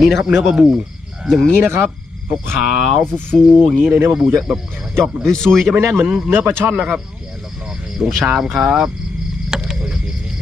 นี่นะครับ เนื้อปลาบู อย่างนี้นะครับขาวๆฟูๆอย่างนี้เลยเนื้อปลาบูจะแบบจอบซุยๆจะไม่แน่นเหมือนเนื้อปลาช่อนนะครับลงชามครับ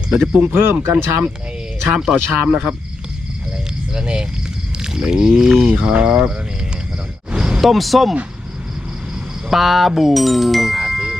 เราจะปรุงเพิ่มกันชามชามต่อชามนะครับนี่ครับ ต้มส้มปลาบู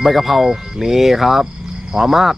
ใบกะเพรานี่ครับหอมมาก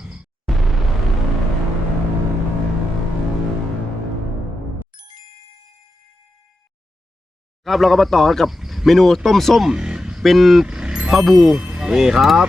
ครับเราก็มาต่อกันกับเมนูต้มส้มเป็นปลาบูนี่ครับ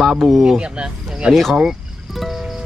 ปลาบูเงียบๆนะเงียบๆอันนี้ของ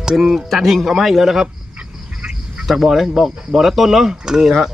เป็นจานทิงเอามาให้อีกแล้วนะครับ จากบ่อนะบอกบ่อละต้นเนาะนี่นะฮะ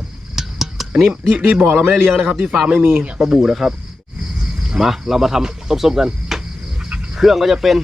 อันนี้ที่ที่บ่อเราไม่ได้เลี้ยงนะครับ ที่ฟาร์มไม่มีปลาบูนะครับ มาเรามาทำต้มส้มกัน เครื่องก็จะเป็น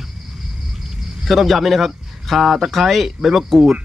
เครื่องต้มยำนี่นะครับข่าตะไคร้ใบมะกรูด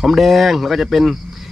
หอมแดงแล้วก็จะเป็น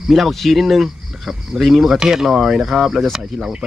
มีรากผักชีนิดนึง นะครับแล้วก็จะมีมะเขือเทศหน่อยนะครับ เราจะใส่ที่หลังลงไป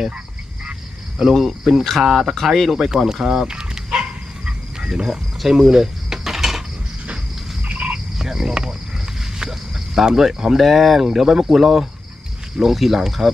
เอาลงเป็นข่าตะไคร้ลงไปก่อนนะครับ เดี๋ยวนะฮะใช้มือเลยตามด้วยหอมแดง เดี๋ยวใบมะกรูดเราลงทีหลังครับ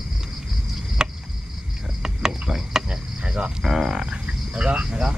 ครับลงไปเนี่ยแล้วก็อ่าแล้วก็แล้วก็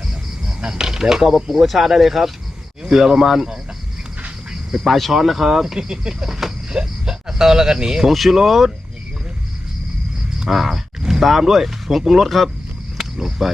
นั่นแล้วก็มาปรุงรสชาติได้เลยครับ เกลือประมาณของกันไปปลายช้อนนะครับโตแล้วก็หนีผงชูรส อ่า ตามด้วยผงปรุงรสครับ ลงไป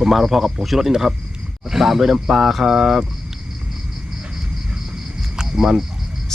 ประมาณพอกับผงชูรสนี่นะครับ ตามด้วยน้ำปลาครับประมัน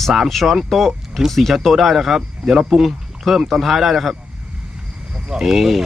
สามช้อนโต๊ะถึงสี่ช้อนโต๊ะได้นะครับ เดี๋ยวเราปรุงเพิ่มตอนท้ายได้นะครับเอ๊ะ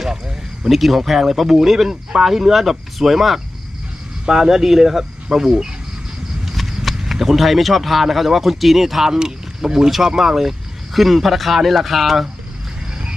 วันนี้กินของแพงเลยปลาบูนี่เป็นปลาที่เนื้อแบบสวยมาก ปลาเนื้อดีเลยนะครับปลาบู แต่คนไทยไม่ชอบทานนะครับ แต่ว่าคนจีนนี่ทานปลาบูนี่ชอบมากเลย ขึ้นพัตตคารนี่ราคา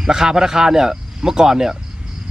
ราคาพัตตาคารเนี่ย เมื่อก่อนเนี่ย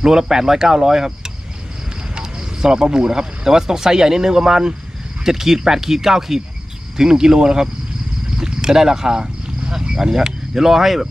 โลละแปดร้อยเก้าร้อยครับสำหรับปลาบูนะครับ แต่ว่าต้องไซส์ใหญ่นิดนึงประมาณเจ็ดขีดแปดขีดเก้าขีดถึงหนึ่งกิโลนะครับ จะได้ราคาอันนี้นะเดี๋ยวรอให้แบบ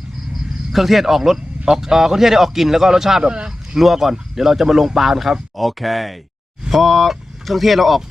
เครื่องเทศออกรสออกเอ่อเครื่องเทศได้ออกกลิ่นแล้วก็รสชาติแบบนัวก่อน เดี๋ยวเราจะมาลงปลานะครับ Okay. พอเครื่องเทศเราออก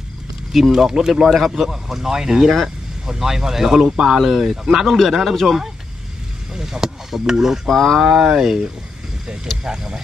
กลิ่นออกรสเรียบร้อยนะครับคนน้อยอนะย่างนี้นะฮะคนน้อยเพราะอะไรแล้วก็ลงปลาเลยน้ำต้องเดือดนะฮะท่านผู้ชมปลาบู ลงไป เจอเชิดชาติทำไม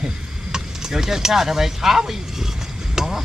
เดี๋ยวเชิดชาติทำไมช้าไปอีกมองวะ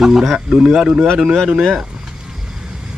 ดูนะฮะ ดูเนื้อ ดูเนื้อ ดูเนื้อ ดูเนื้อ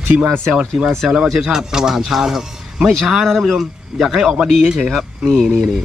ทีมงานเซลทีมงานเซลแล้วว่าเชฟชาติทำอาหารช้านะครับ ไม่ช้านะท่านผู้ชม อยากให้ออกมาดีเฉยๆครับ นี่นี่นี่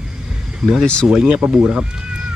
เนื้อสวยๆเงี้ยปลาบูนะครับ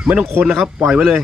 ไม่ต้องคนนะครับ ปล่อยไว้เลย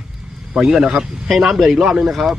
ปล่อยอย่างนี้ก่อนนะครับ ให้น้ำเดือดอีกรอบนึงนะครับ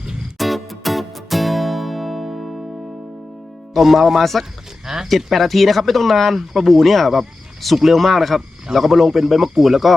ต้มมาประมาณสักฮะเจ็ดแปดนาทีนะครับ ไม่ต้องนานปลาบูเนี่ยแบบ สุกเร็วมากนะครับ เราก็มาลงเป็นใบมะกรูดแล้วก็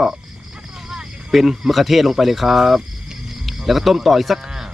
เป็นมะเขือเทศลงไปเลยครับ แล้วก็ต้มต่ออีกสักอ้าว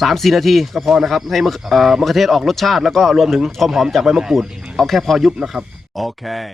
สามสี่นาทีก็พอนะครับ ให้มะเอ่อมะเขือเทศออกรสชาติแล้วก็รวมถึงความหอมจากใบมะกรูด เอาแค่พอยุบนะครับ Okay.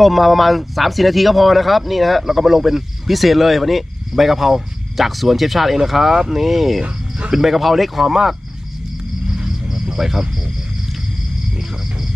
ต้มมาประมาณ3ามสี่นาทีก็พอนะครับนี่นะฮะเราก็มาลงเป็นพิเศษเลยวันนี้ใบกะเพราจากสวนเชฟชาติเองนะครับ นี่ เป็นใบกะเพราเล็กหอมมากลงไปครับนี่ครับ ปลูก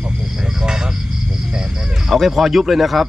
เขาปลูกมะละกอครับปลูกแทนได้ เลยเอาแค่พอยุบเลยนะครับ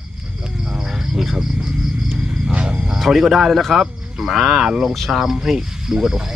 เอานี่ครับเอาเท่านี้ก็ได้แล้วนะครับ มาลองชามให้ดูกันโอ้โห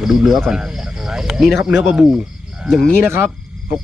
มาดูเนื้อก่อน นี่นะครับ เนื้อปลาบู อย่างนี้นะครับ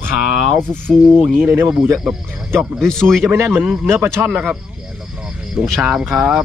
ขาวๆฟูๆอย่างนี้เลยเนื้อปลาบูจะแบบจอกแบบซุยๆจะไม่แน่นเหมือนเนื้อปลาช่อนนะครับเขียนรอบๆให้ลงชามครับ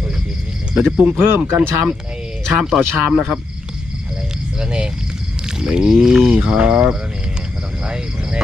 คุยดินนิดนึงเราจะปรุงเพิ่มกันชามในชามต่อชามนะครับอะไรสระเนนี่ครับสระเนเขาต้องใช้สระเน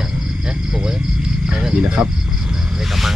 นะปลูกไว้ นี่นะครับในกระมัง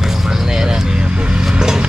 ในกระมังแน่นะปลูก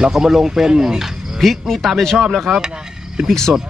เราก็มาลงเป็นพริกนี่ตามใจชอบนะครับ เป็นพริกสด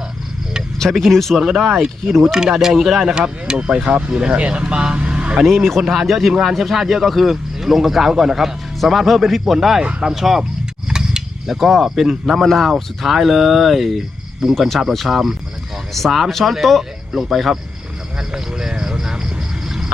ใช้พริกขี้หนูสวนก็ได้ขี้หนูจินดาแดงนี้ก็ได้นะครับ ลงไปครับนี่นะฮะเขียนน้ำปลาอันนี้มีคนทานเยอะทีมงานเชฟชาติเยอะก็คือ ลงกลางๆไว้ก่อนนะครับ สามารถเพิ่มเป็นพริกป่นได้ตามชอบ แล้วก็เป็นน้ำมะนาวสุดท้ายเลยปรุงกันชามต่อชามสามช้อนโต๊ะลงไปครับสำคัญเรื่องดูแลรดน้ำ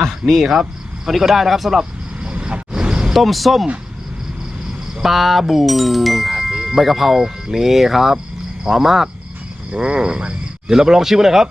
อะนี่ครับเท่านี้ก็ได้นะครับสำหรับต้มส้มปลาบูหาซื้อใบกะเพรานี่ครับหอมมากอืมมันเดี๋ยวเราไปลองชิมกันหนะครับ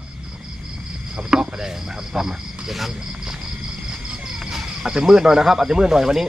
ทำก๊อกก็ได้ทำก๊อกเดี๋ยวน้ำอาจจะมืดหน่อยนะครับอาจจะมืดหน่อยวันนี้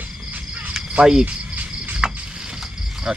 ไปอีก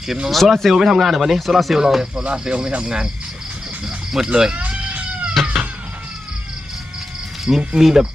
ชิมน้องโซลาร์เซลล์ไม่ทำงานเหรอวันนี้โซลาร์เซลล์เราโซล่าร์เซลล์ไม่ทำงานมืดเลยมีมีแบบ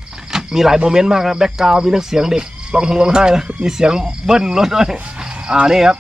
มีหลายโมเมนต์มากนะแบ็กกราวมีทั้งเสียงเด็กร้องหงร้องไห้นะมีเสียงเบิ้ลรถด้วยอ่านี่ครับ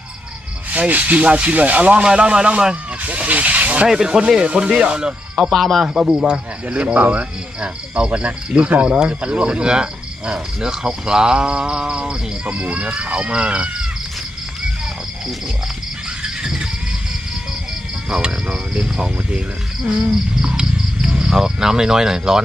ให้ทีมงานชิมหน่อยอะลองหน่อยลองหน่อยลองหน่อยเช็ดดีให้เป็นคนนี่คนที่เอาเอาปลามาปลาบูมาอย่าลืมเป่านะอ่าเป่ากันนะลืมเป่านะเดี๋ยวพันลวกเนื้ออ่าเนื้อขาวขาวๆนี่ปลาบูเนื้อขาวมากขาวทั่วเผาแล้วเราเล่นของมาทีแล้วเอาน้ำน้อยๆหน่อยร้อน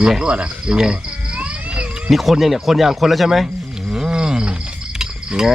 เป็นไงลวกอะเป็นไง นี่คนยังเนี่ยคนยังคนแล้วใช่ไหมอืมเป็นไง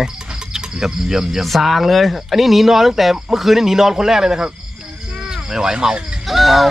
เยี่ยมเยี่ยมเยี่ยมสางเลย อันนี้หนีนอนตั้งแต่เมื่อคืนนี่หนีนอนคนแรกเลยนะครับไม่ไหวเมาเอา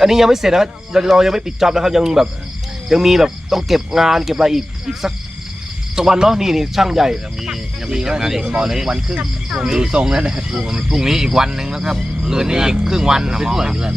อันนี้ยังไม่เสร็จนะครับเราเรายังไม่ปิดจ็อบนะครับ ยังแบบ ยังมีแบบต้องเก็บงานเก็บอะไรอีกอีกสักสักวันเนาะนี่นี่ช่างใหญ่ ยังมียังดีมีว่าทำงานเด็อีกกบอกเลยวันครึ่งดูทรงแล้วนะพรุ่งนี้อีกวันหนึ่งแล้วครับเรือนนี้อีกครึ่งวันนะเป็นหมอด้วยเลย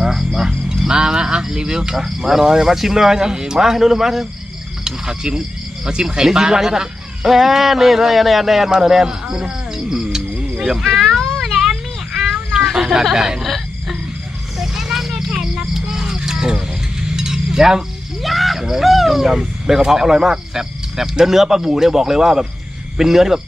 อะมามามาอะรีวิวอะมาหน่อยมาชิมหน่อยนะมาให้นู่นมาเถอะขอชิมขอชิมไข่นี่ปลาชิมมานี่แล้วก่อนนะแอนนี่แนนแนนแนนมาหน่อยแนนนี่นี่เยี่ยมเอาแล้วไม่เอาหรอกได้ได้หนูจะได้ในแผ่นรับแจ้งโอ้แยมเห็นไหมยำยำใบกะเพราอร่อยมากแซ่บแซ่บแล้วเนื้อปลาบูเนี่ยบอกเลยว่าแบบ เป็นเนื้อที่แบบ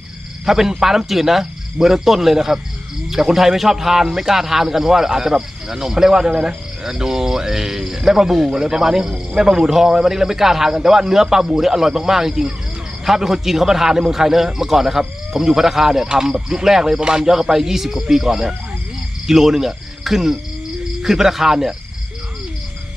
ถ้าเป็นปลาน้ำจืดนะเบอร์ต้นๆเลยนะครับ แต่คนไทยไม่ชอบทานไม่กล้าทานกันเพราะว่าอาจจะแบบเนื้อนุ่มเขาเรียกว่าอะไรนะดูเอแม่ปลาบูอะไรประมาณนี้แม่แม่ปปลาลาบูบูทองอะไรประมาณนี้เราไม่กล้าทานกันแต่ว่าเนื้อปลาบูเนี่ยอร่อยมากๆจริงๆถ้าเป็นคนจีนเขามาทานในเมืองไทยเนอะเมื่อก่อนนะครับผมอยู่พัตตาคารเนี่ยทำแบบยุคแรกเลยประมาณย้อนกลับไป 20 กว่าปีก่อนเนี่ยกิโลหนึ่งอะขึ้นขึ้นพัตตาคารเนี่ย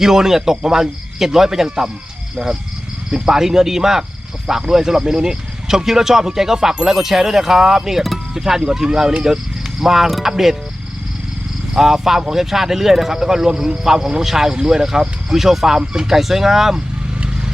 กิโลหนึ่งอะตกประมาณ 700เป็นอย่างต่ำนะครับเป็นปลาที่เนื้อดีมากก็ฝากด้วยสำหรับเมนูนี้ ชมคลิปแล้วชอบถูกใจก็ฝากกดไลค์กดแชร์ด้วยนะครับนี่กับเชฟชาติอยู่กับทีมงานวันนี้เดี๋ยว มาอัปเดตฟาร์มของเทพชาติเรื่อยๆนะครับแล้วก็รวมถึงฟาร์มของน้องชายผมด้วยนะครับวิโชฟาร์มเป็นไก่สวยงาม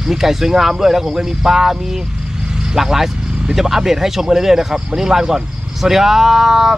มีไก่สวยงามด้วยแล้วผมก็มีปลา มีหลากหลายเดี๋ยวจะมาอัปเดตให้ชมกันเรื่อยๆนะครับวันนี้ลาไปก่อน สวัสดีครับ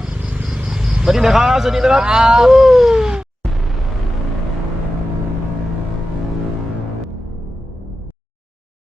สวัสดีนะครับ สวัสดีนะครับ